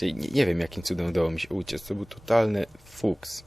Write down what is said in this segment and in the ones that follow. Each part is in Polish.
nie, nie wiem jakim cudem udało mi się uciec. To był totalny fuks.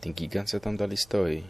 Ten gigant co tam dalej stoi.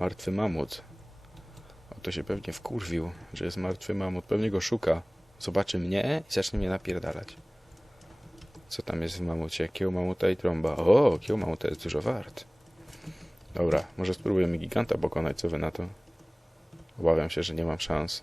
Martwy mamut. O to się pewnie wkurwił, że jest martwy mamut. Pewnie go szuka. Zobaczy mnie i zacznie mnie napierdalać. Co tam jest w mamucie? Kieł mamuta i trąba. O, kieł mamuta jest dużo wart. Dobra, może spróbujemy giganta pokonać, co wy na to? Obawiam się, że nie mam szans.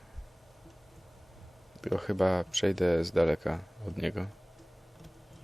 Tylko chyba przejdę z daleka od niego.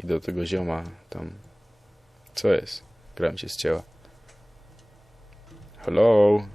I do tego zioma tam... Co jest? Gra mi się ścięła. Hello?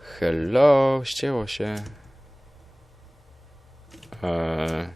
Hello? Ścięło się. Eee...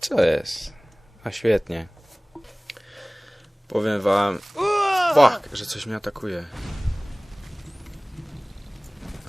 Co jest? A świetnie. Powiem wam... Fuck, że coś mnie atakuje.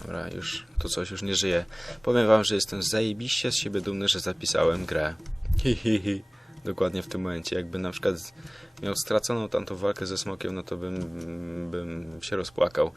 Dobra, już to coś już nie żyje. Powiem wam, że jestem zajebiście z siebie dumny, że zapisałem grę. Hi, hi, hi. Dokładnie w tym momencie. Jakby na przykład miał straconą tamtą walkę ze smokiem, no to bym, bym się rozpłakał.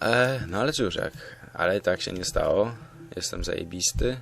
E, no ale cóż, jak. Ale tak się nie stało. Jestem zajebisty.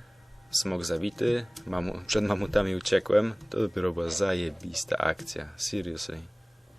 Smok zabity. Mamu przed mamutami uciekłem. To dopiero była zajebista akcja. Seriously.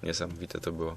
Niesamowite to było.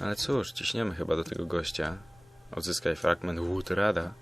Ale cóż, ciśniemy chyba do tego gościa. Odzyskaj fragment Woodrada.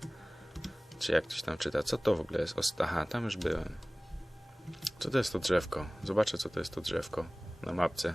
Czy jak ktoś tam czyta. Co to w ogóle jest? Aha, tam już byłem. Co to jest to drzewko? Zobaczę, co to jest to drzewko na mapce.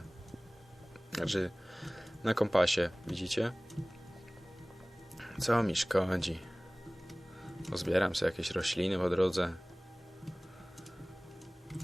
Znaczy, na kompasie, widzicie? Co mi szkodzi? Pozbieram sobie jakieś rośliny po drodze.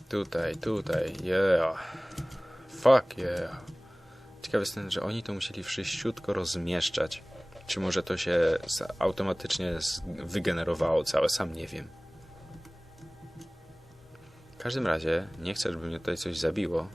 Tutaj, tutaj, yeah. Fuck yeah. Ciekawy jest ten, że oni to musieli wszyściutko rozmieszczać. Czy może to się automatycznie wygenerowało całe, sam nie wiem. W każdym razie, nie chcę, żeby mnie tutaj coś zabiło.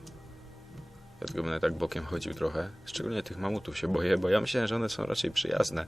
Dlatego będę tak bokiem chodził trochę. Szczególnie tych mamutów się boję, bo ja myślałem, że one są raczej przyjazne.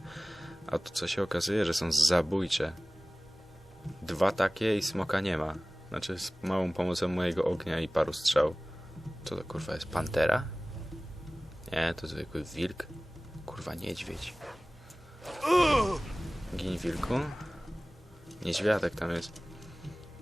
A to co się okazuje, że są zabójcze. Dwa takie i smoka nie ma. Znaczy z małą pomocą mojego ognia i paru strzał. Co to kurwa jest? Pantera? Nie, to zwykły wilk. Kurwa niedźwiedź. Gin wilku. Niedźwiadek tam jest.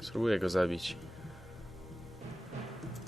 Spróbuję go zabić.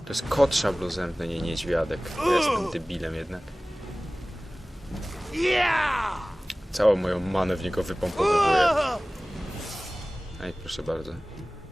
To jest kot szablozębny, nie niedźwiadek. Ja jestem debilem jednak. Całą moją manę w niego wypompowuję. Ej, proszę bardzo.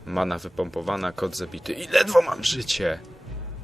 Mana wypompowana, kot zabity. I ledwo mam życie!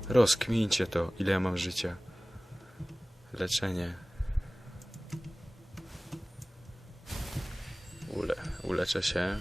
Rozkmincie to, ile ja mam życia. Leczenie. Uleczę się.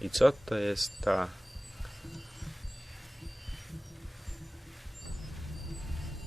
I co to jest ta...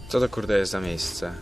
Co to kurde jest za miejsce?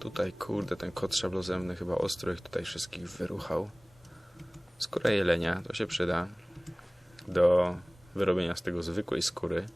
Tutaj kurde ten kot szablozemny chyba ostro ich tutaj wszystkich wyruchał. Skóra jelenia, to się przyda. Do wyrobienia z tego zwykłej skóry.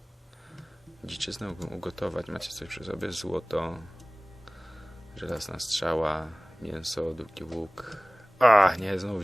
Dziczyznę ugotować. Macie coś przy sobie? Złoto, żelazna strzała, mięso, długi łuk. A, nie, znowu,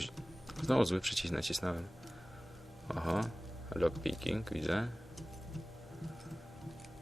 znowu zły przycisk nacisnąłem. Oho, lockpicking, widzę.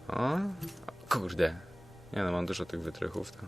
O, kurde. Nie no, mam dużo tych wytrychów. To.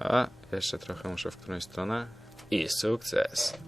A, jeszcze trochę muszę w którąś stronę. I sukces.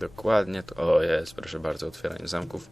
Dokładnie to... O, jest, proszę bardzo, otwieranie zamków.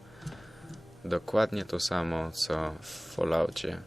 Dokładnie to samo, co w Falloutie.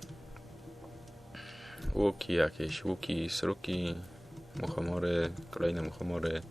Łuki jakieś, łuki, sruki, muchomory, kolejne muchomory.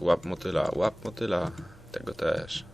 Łap motyla, łap motyla, tego też.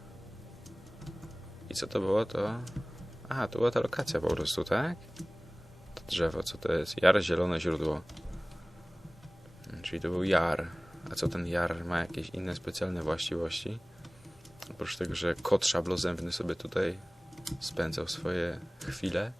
I co to było? To... Aha, to była ta lokacja po prostu, tak? To drzewo, co to jest? Jar, zielone źródło. Czyli to był jar. A co ten jar ma jakieś inne specjalne właściwości? Oprócz tego, że kot szablozębny sobie tutaj spędzał swoje chwile.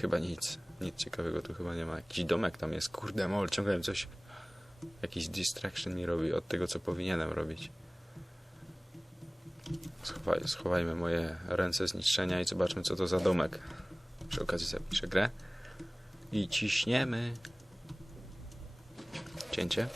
Chyba nic. Nic ciekawego tu chyba nie ma. Jakiś domek tam jest. Kurde mol, ciągle coś... Jakiś distraction mi robi od tego, co powinienem robić. Schowaj, schowajmy moje ręce z niszczenia i zobaczmy, co to za domek. Przy okazji zapiszę grę. I ciśniemy. Cięcie.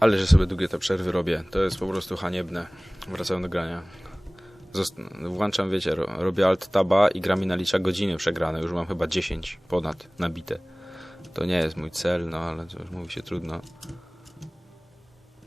Ale że sobie długie te przerwy robię, to jest po prostu haniebne. Wracam do grania. Włączam, wiecie, ro robię alt taba i gra mi nalicza godziny przegrane. Już mam chyba 10 ponad nabite. To nie jest mój cel, no ale to już mówi się trudno.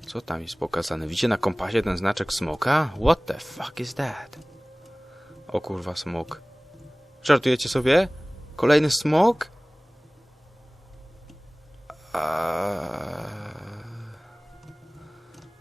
Co tam jest pokazane? Widzicie na kompasie ten znaczek smoka? What the fuck is that? O kurwa, smok. Żartujecie sobie? Kolejny smok?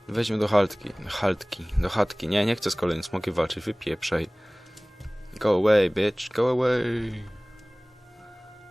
Weźmy do haltki. Haltki. Do chatki. Nie, nie chcę z kolejnym smokiem walczyć. Wypieprzaj. Go away, bitch. Go away.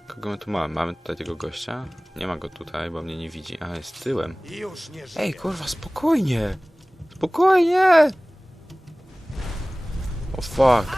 Kogo my tu mamy? Mamy tutaj tego gościa? Nie ma go tutaj, bo mnie nie widzi. A, jest tyłem. Ej, kurwa, spokojnie! Spokojnie! O fuck.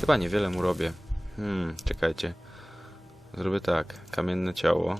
Chyba niewiele mu robię. Hmm, czekajcie. Zrobię tak. Kamienne ciało.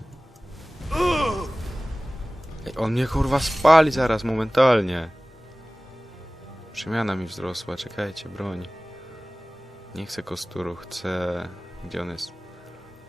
Ej, on mnie kurwa spali zaraz, momentalnie. Przemiana mi wzrosła, czekajcie, broń. Nie chcę kosturu, chcę... Gdzie on jest?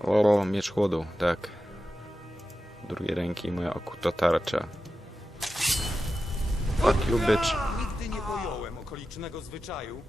O, miecz chłodu, tak. Drugiej ręki moja okuta tarcza. Fuck you, bitch. Nigdy nie pojąłem okolicznego zwyczaju,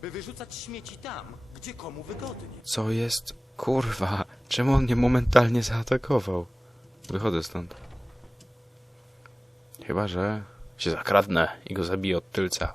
by wyrzucać śmieci tam, gdzie komu wygodnie. Co jest? Kurwa, czemu on mnie momentalnie zaatakował? Wychodzę stąd. Chyba, że się zakradnę i go zabiję od tylca.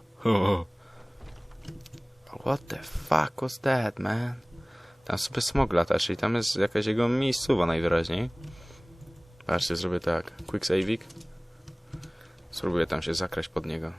What the fuck was that, man? Tam sobie smog lata, czyli tam jest jakaś jego miejscowa najwyraźniej. Patrzcie, zrobię tak. Quick save'ik. Spróbuję tam się zakraść pod niego.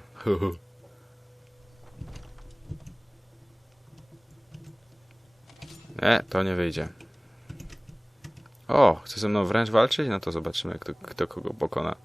Nie, to nie wyjdzie. O, chce ze mną wręcz walczyć? No to zobaczymy, kto, kto kogo pokona.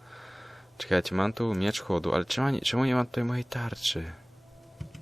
Czekajcie, mam tu miecz chłodu, ale czemu, nie- czemu nie mam tutaj mojej tarczy?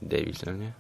David, no nie?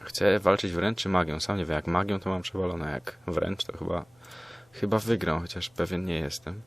Chcę walczyć wręcz czy magią? Sam nie wiem, jak magią to mam przewalone, jak wręcz to chyba... Chyba wygram, chociaż pewien nie jestem.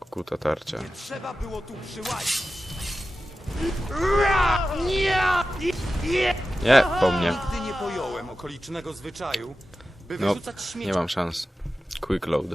Okuta tarcza. Nie trzeba było tu przyłazić. Nie, po mnie. Nigdy nie pojąłem okolicznego zwyczaju, by No, wyrzucać śmieci Nie mam szans. Quick load.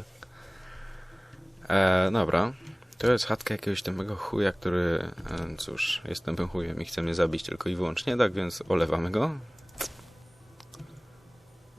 E, dobra. To jest chatka jakiegoś tępego chuja, który, e, cóż, jest tępym chujem i chce mnie zabić tylko i wyłącznie, tak więc olewamy go.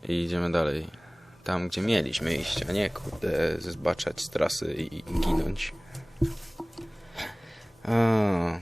I idziemy dalej. Tam, gdzie mieliśmy iść, a nie, kurde, zbaczać z trasy i, i ginąć. A,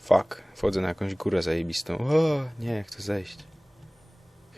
fuck. Wchodzę na jakąś górę zajebistą. O, nie, chcę zejść.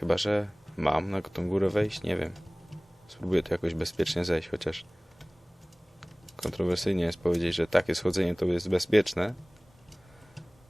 Chyba, że mam na tą górę wejść? Nie wiem. Spróbuję tu jakoś bezpiecznie zejść, chociaż kontrowersyjnie jest powiedzieć, że takie schodzenie to jest bezpieczne.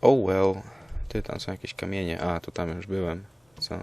Oh well. Ty, tam są jakieś kamienie. A, tu tam już byłem. Co?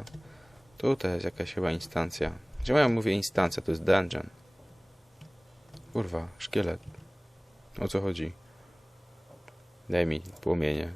Tutaj jest jakaś chyba instancja. Czemu ja mówię instancja? To jest dungeon. Kurwa, szkielet. O co chodzi? Daj mi płomienie.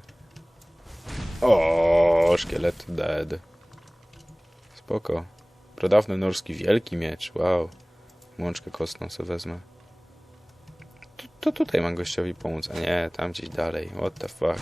O, szkielet dead. Spoko. Pradawny norski wielki miecz, wow. Łączkę kostną sobie wezmę. To, tutaj mam gościowi pomóc, a nie, tam gdzieś dalej. What the fuck.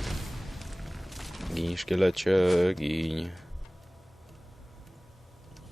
Gin, szkielecie, gin.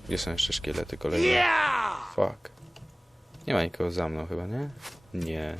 Gdzie są jeszcze szkielety kolejne? Fuck. Nie ma nikogo za mną chyba, nie? Nie.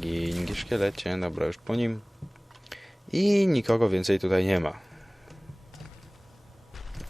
Gin, szkielecie, dobra, już po nim. I nikogo więcej tutaj nie ma.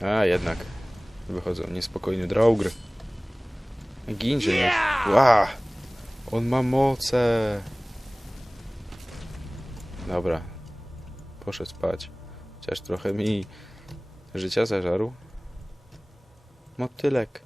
A, jednak. Wychodzą niespokojny draugr. Ginże nie. On ma moce. Dobra. Poszedł spać. Chociaż trochę mi życia zażarł. Motylek.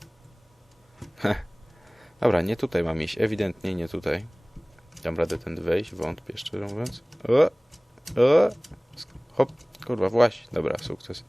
Heh. Dobra, nie tutaj mam iść. Ewidentnie nie tutaj. Dam radę tędy wejść. Wątpię, szczerze mówiąc. O! O! Hop. Kurwa, właśnie. Dobra, sukces.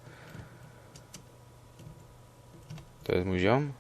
To jest mój ziom?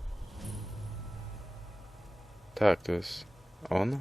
Tak, to jest on?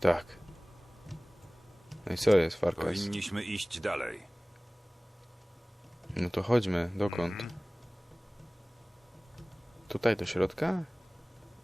Tak. No i co jest, Farkas? Powinniśmy iść dalej. No to chodźmy. Dokąd? Tutaj do środka?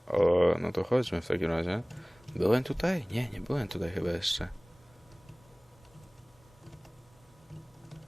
O, no to chodźmy w takim razie. Byłem tutaj? Nie, nie byłem tutaj chyba jeszcze.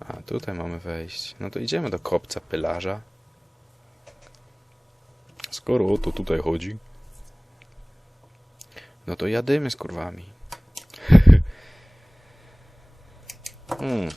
A, tutaj mamy wejść. No to idziemy do kopca pylarza. Skoro o to tutaj chodzi, no to jadymy z kurwami. hmm.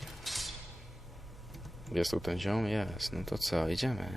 Jest tu ten ziom? Jest. No to co, idziemy.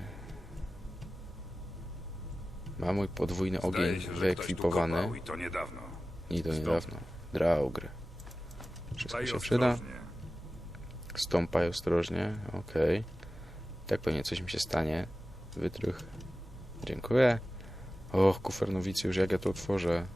Ma mój podwójny ogień się, wyekwipowany. i to niedawno. I to niedawno. Draugr. Wszystko się przyda. Stąpaj ostrożnie. Okej. Tak pewnie coś mi się stanie. Wytrych. Dziękuję. Och, kufer nowicjusz, jak ja to otworzę.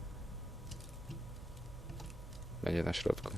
Będzie na środku.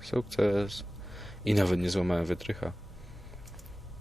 Sukces. I nawet nie złamałem wytrycha.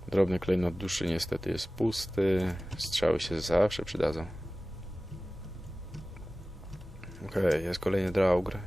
Drobny klejnot duszy niestety jest pusty. Strzały się zawsze przydadzą. Okej, jest kolejny draugr.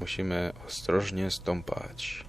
Musimy ostrożnie stąpać.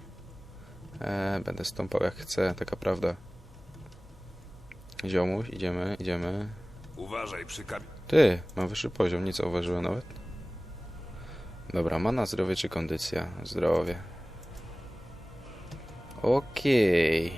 E, będę stąpał jak chcę, taka prawda. Ziomuś, idziemy, idziemy. Uważaj przy kab... Ty, mam wyższy poziom, nie zauważyłem nawet. Dobra, mana, zdrowie czy kondycja? Zdrowie. Okej.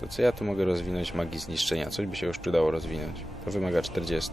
To co ja tu mogę rozwinąć magii zniszczenia? Coś by się już przydało rozwinąć. To wymaga 40.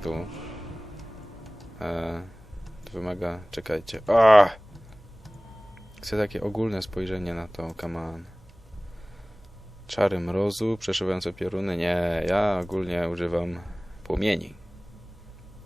E, to wymaga... Czekajcie. A! Chcę takie ogólne spojrzenie na to, come on. Czary mrozu, przeszywające pioruny? Nie, ja ogólnie używam płomieni.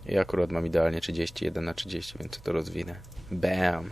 I akurat mam idealnie 31 na 30, więc to rozwinę. Bam!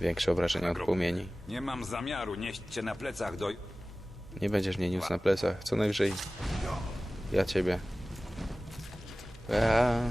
Większe obrażenia od płomieni. Nie mam zamiaru nieść cię na plecach do... Nie będziesz mnie niósł na plecach. Co najwyżej ja ciebie. Bam.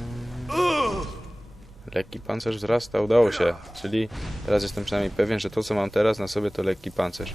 Lekki pancerz wzrasta, udało się. Czyli teraz jestem przynajmniej pewien, że to co mam teraz na sobie to lekki pancerz.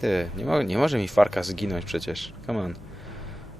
Ty, nie, mo nie może mi farka zginąć przecież. Come on.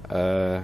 Eee,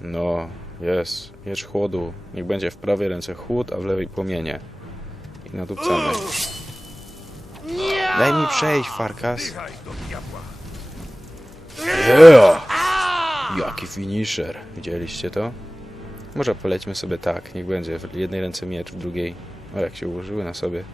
no, jest. Miecz chłodu. Niech będzie w prawej ręce chłód, a w lewej płomienie. I nadupcamy. Daj mi przejść, Farkas. Yeah! Jaki finisher. Widzieliście to? Może polećmy sobie tak. Niech będzie w jednej ręce miecz, w drugiej... O, jak się ułożyły na sobie.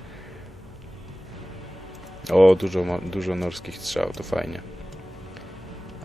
O, dużo, dużo norskich strzał, to fajnie.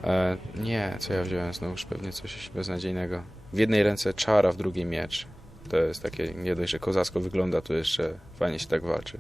E, nie, co ja wziąłem znowuż? Pewnie coś beznadziejnego. W jednej ręce czara, w drugiej miecz. To jest takie, nie dość, że kozacko wygląda, to jeszcze fajnie się tak walczy.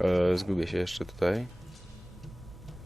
E, zgubię się jeszcze tutaj.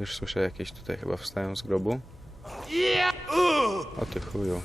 Już słyszę jakieś tutaj chyba wstają z grobu. O ty chuju.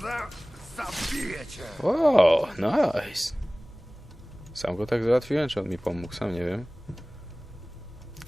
O, nice. Sam go tak załatwiłem, czy on mi pomógł? Sam nie wiem.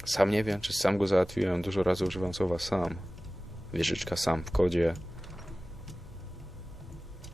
Sam nie wiem, czy sam go załatwiłem. Dużo razy używam słowa sam. Wieżyczka sam w kodzie.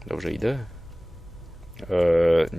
Dobrze idę? Eee,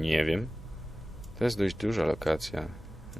nie wiem. To jest dość duża lokacja.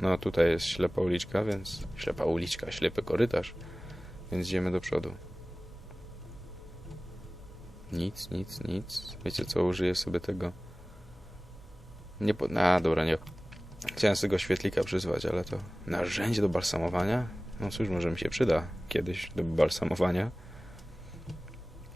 No tutaj jest ślepa uliczka, więc... Ślepa uliczka, ślepy korytarz. Więc idziemy do przodu. Nic, nic, nic. Wiecie co, użyję sobie tego. Nie po... A, dobra, nie. Chciałem z tego świetlika przyzwać, ale to narzędzie do balsamowania? No cóż, może mi się przyda kiedyś do balsamowania.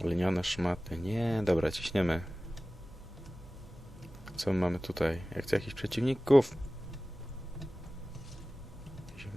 Linione szmaty. Nie, dobra, ciśniemy. Co my mamy tutaj? Jak chcę jakichś przeciwników?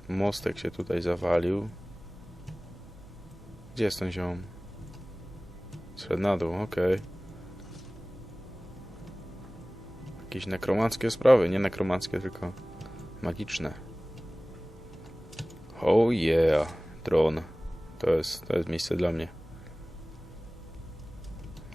Mostek się tutaj zawalił. Gdzie jest ten ziom? Zszedł na dół, okej. Jakieś nekromanckie sprawy, nie nekromanckie, tylko magiczne. Oh yeah, tron. To jest, to jest miejsce dla mnie.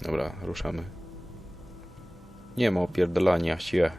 Dobra, ruszamy. Nie ma opierdolania się.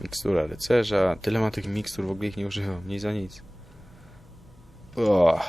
Mikstura rycerza. Tyle ma tych mikstur, w ogóle ich nie używam. Nic za nic. O,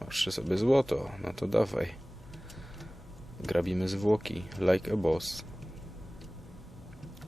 masz sobie złoto. No to dawaj. Grabimy zwłoki. Like a boss.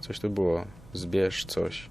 Coś tu było. Zbierz coś.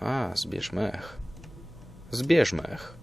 A, zbierz mech. Zbierz mech.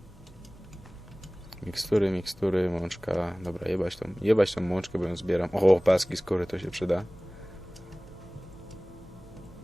Mikstury, mikstury, mączka. Dobra, jebać tą, jebać tą mączkę, bo ją zbieram. O, paski skóry, to się przyda.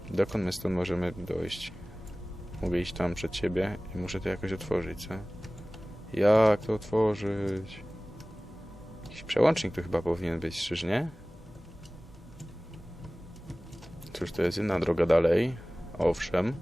Dokąd my stąd możemy dojść? Mogę iść tam przed siebie i muszę to jakoś otworzyć, co? Jak to otworzyć? Jakiś przełącznik tu chyba powinien być, czyż nie? Cóż, to jest inna droga dalej. Owszem.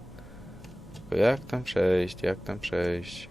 Jak tam przejść? Jak tam przejść?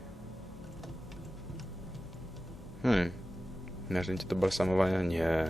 Hmm. Narzędzie do balsamowania? Nie.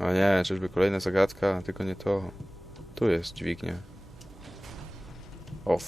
O nie, czyżby kolejna zagadka? Tylko nie to. Tu jest dźwignia. O,